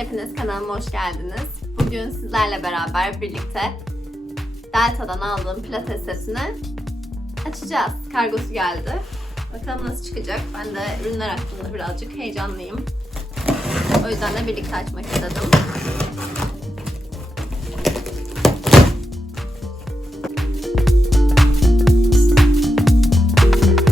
Hepiniz kanalıma hoş geldiniz. Bugün sizlerle beraber birlikte Delta'dan aldığım pilates setini açacağız. Kargosu geldi. Bakalım nasıl çıkacak. Ben de ürünler hakkında birazcık heyecanlıyım. O yüzden de birlikte açmak istedim.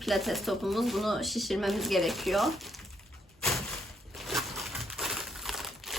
Pilates topumuz. Bunu şişirmemiz gerekiyor.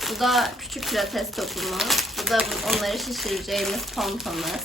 Bu da küçük pilates topumuz. Bu da onları şişireceğimiz pomponumuz.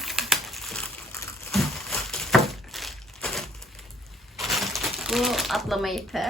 Bu atlama ipi.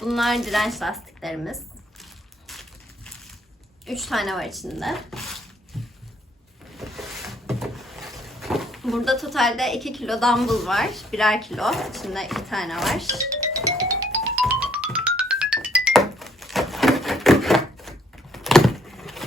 Bunlar direnç lastiklerimiz. 3 tane var içinde. Burada totalde 2 kilo dumbbell var. Birer kilo. İçinde 2 tane var.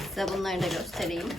Size bunları da göstereyim.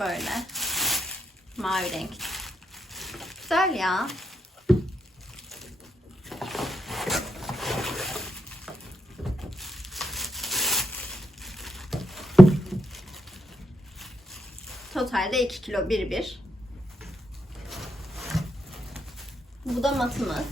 Böyle. Mavi renk. Güzel ya. Totalde 2 kilo 1 1. Bu da matımız.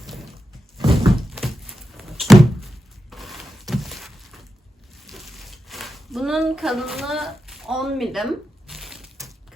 Bunun kalınlığı 10 milim.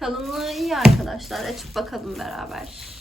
Kalınlığı iyi arkadaşlar. Açıp bakalım beraber.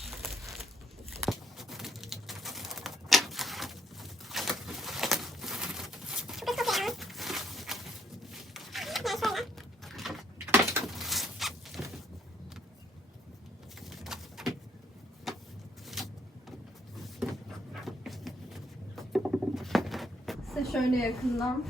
Size şöyle yakından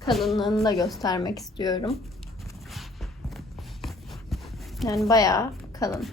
kalınlığını da göstermek istiyorum. Yani bayağı kalın.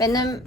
Benim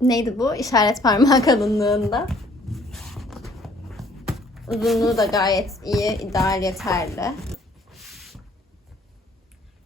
neydi bu? İşaret parmağı kalınlığında. Uzunluğu da gayet iyi, ideal, yeterli.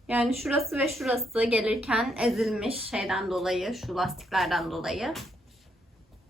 Yani şurası ve şurası gelirken ezilmiş şeyden dolayı, şu lastiklerden dolayı.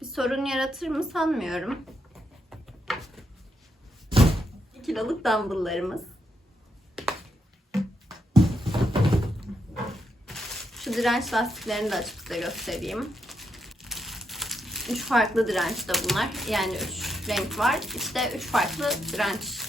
Bir sorun yaratır mı sanmıyorum. 2 kiloluk dumbbelllarımız. Şu direnç lastiklerini de açıp size göstereyim. Üç farklı dirençte bunlar. Yani üç renk var. İşte üç farklı direnç.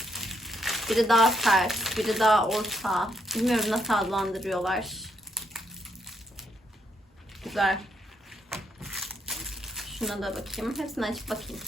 Biri daha sert, biri daha orta. Bilmiyorum nasıl adlandırıyorlar. Güzel. Şuna da bakayım. Hepsini açıp bakayım.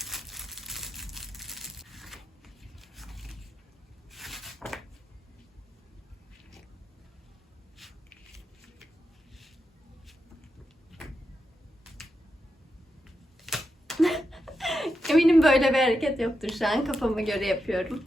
Eminim böyle bir hareket yoktur şu an. Kafama göre yapıyorum.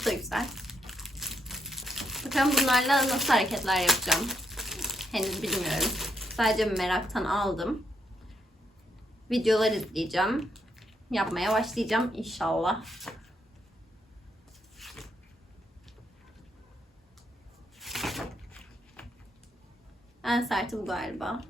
Bu da güzel. Bakalım bunlarla nasıl hareketler yapacağım. Henüz bilmiyorum. Sadece meraktan aldım. Videolar izleyeceğim. Yapmaya başlayacağım inşallah. En serti bu galiba.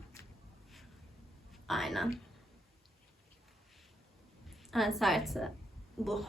Aynen. En serti bu.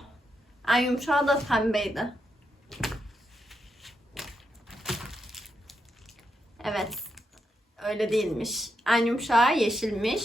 En yumuşağı da pembeydi. Evet. Öyle değilmiş. En yumuşağı yeşilmiş.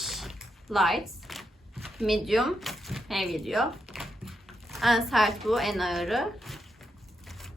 Light. Medium. Heavy diyor. En sert bu. En ağırı.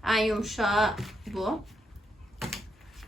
En yumuşağı bu.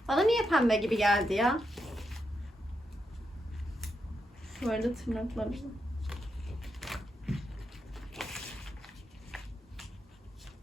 Bana niye pembe gibi geldi ya? Şu arada tırnaklarım.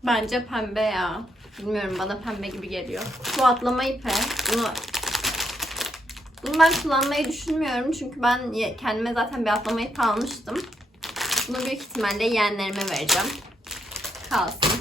Bence pembe ya. Bilmiyorum bana pembe gibi geliyor. Bu atlama ipi. Bunu bunu ben kullanmayı düşünmüyorum. Çünkü ben kendime zaten ipi almıştım. Bunu büyük ihtimalle yeğenlerime vereceğim. Kalsın.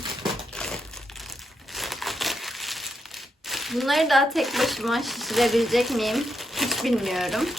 Bunları da tek başıma şişirebilecek miyim? Hiç bilmiyorum.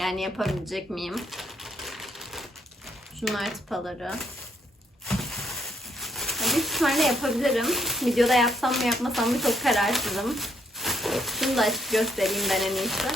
Yani yapabilecek miyim? Şunlar tıpaları. Büyük ihtimalle yapabilirim. Videoda yapsam mı yapmasam mı çok kararsızım. Şunu da açıp göstereyim ben en iyisi.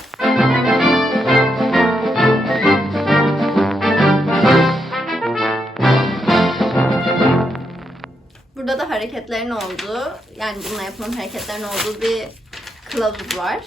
Burada da hareketlerin olduğu, yani bununla yapılan hareketlerin olduğu bir kılavuz var.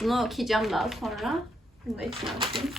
Bunu okuyacağım daha sonra. Bunu da içine atayım.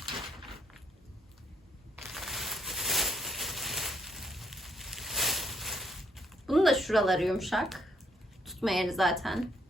Bunun da şuraları yumuşak. Tutma yeri zaten.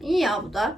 İyi ya bu da.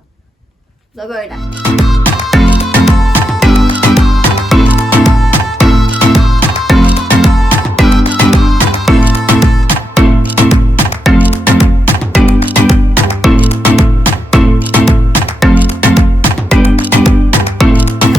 Bu da böyle.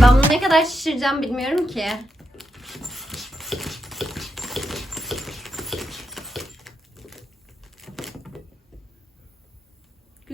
Ben bunu ne kadar şişireceğim bilmiyorum ki.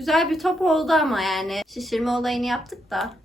Güzel bir top oldu ama yani. Şişirme olayını yaptık da.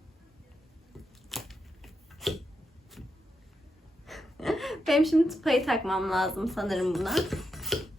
Benim şimdi tıpayı takmam lazım sanırım buna.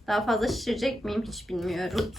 Daha fazla şişirecek miyim hiç bilmiyorum.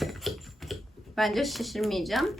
Bence şişirmeyeceğim.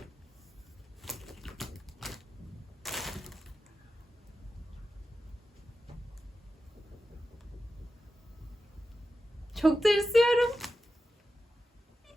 Çok tırsıyorum.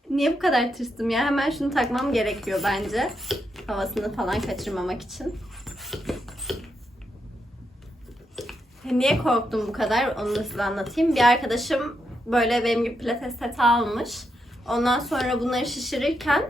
Niye bu kadar tırstım ya? Hemen şunu takmam gerekiyor bence. Havasını falan kaçırmamak için. Niye korktum bu kadar? Onu da size anlatayım. Bir arkadaşım böyle benim gibi pilates seti almış. Ondan sonra bunları şişirirken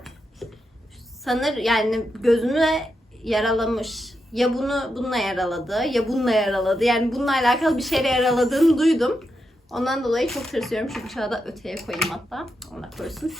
sanır yani gözüne yaralamış. Ya bunu bununla yaraladı ya bununla yaraladı. Yani bununla alakalı bir şeyle yaraladığını duydum. Ondan dolayı çok tırsıyorum. Şu bıçağı da öteye koyayım hatta. Allah korusun.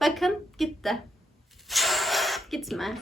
Bakın gitti. Gitme.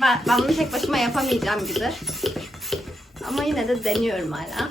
Ben, ben bunu tek başıma yapamayacağım gibi. Ama yine de deniyorum hala.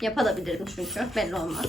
Yapabilirim çünkü. Belli olmaz.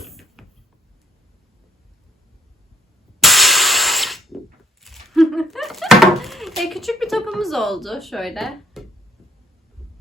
e, küçük bir topumuz oldu şöyle.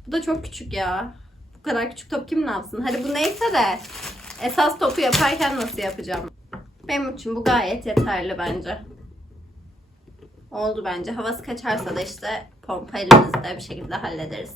Bu da çok küçük ya. Kadar küçük top kim ne yapsın? Hadi bu neyse de esas topu yaparken nasıl yapacağım? Benim için bu gayet yeterli bence. Oldu bence. Havası kaçarsa da işte pompa elimizde bir şekilde hallederiz.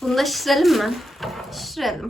Bunu da şişirelim mi? Şişirelim.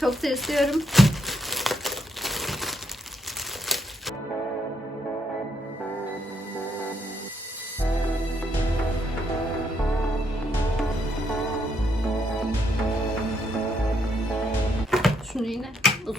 Çok tırsıyorum.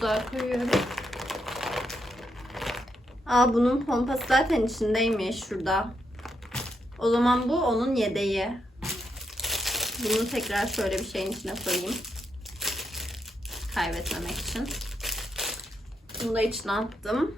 Yine uzağa koyuyorum. Aa bunun pompası zaten içindeymiş şurada. O zaman bu onun yedeği. Bunu tekrar şöyle bir şeyin içine koyayım. Kaybetmemek için. Bunu da içine attım.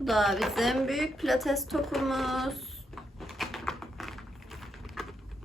Bu da bizim büyük pilates topumuz.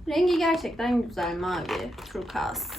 Rengi gerçekten güzel mavi, turkuaz.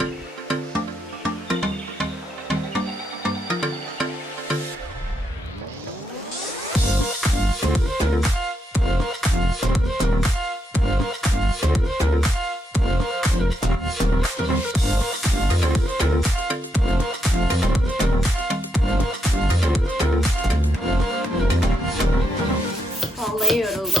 Vallahi yoruldum.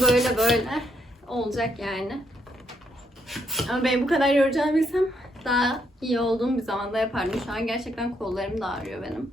Böyle böyle olacak yani. Ama beni bu kadar yoracağını bilsem daha iyi olduğum bir zamanda yapardım. Şu an gerçekten kollarım da ağrıyor benim.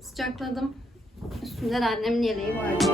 Sıcakladım. Üstünde de annemin yeleği vardı.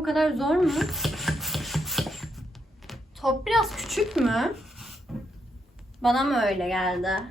Bu kadar zor mu? Top biraz küçük mü? Bana mı öyle geldi?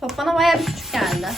Top bana bayağı bir küçük geldi.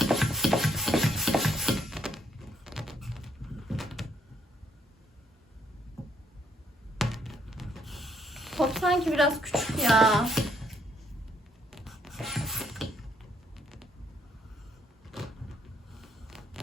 Top sanki biraz küçük ya.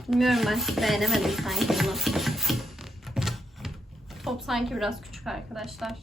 Bilmiyorum ben hiç beğenemedim sanki bunu. Sanki biraz küçük arkadaşlar.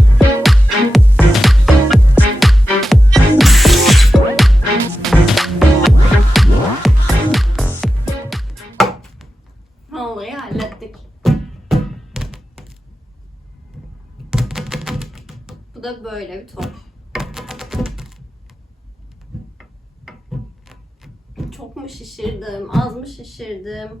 Şişirdim?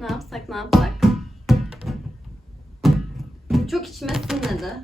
Ne yapsak ne yapsak? Çok içime sinmedi.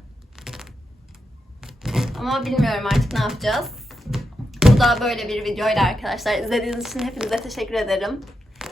Ama bilmiyorum artık ne yapacağız. Bu da böyle bir videoydu arkadaşlar. İzlediğiniz için hepinize teşekkür ederim.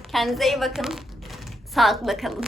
Kendinize iyi bakın. Sağlıkla kalın.